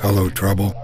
Hello, Trouble.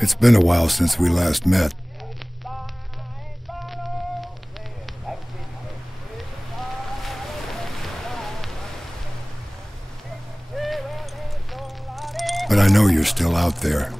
It's been a while since we last met. But I know you're still out there.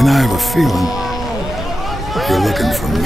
And I have a feeling you're looking for me.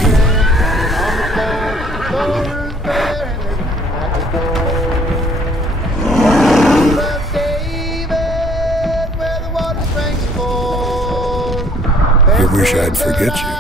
You wish I'd forget you.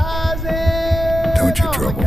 Don't you, Trouble?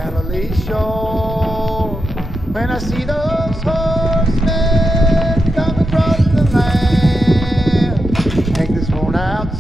When I see those horsemen come across the land, take this out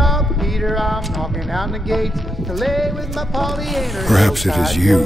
Up, Peter, I'm knocking down the gates to lay with my Pollyanna. Perhaps it is you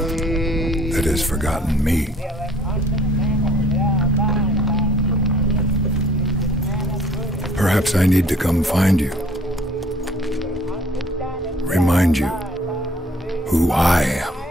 that has forgotten me. Perhaps I need to come find you. Remind you who I am.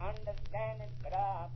Understand it, but I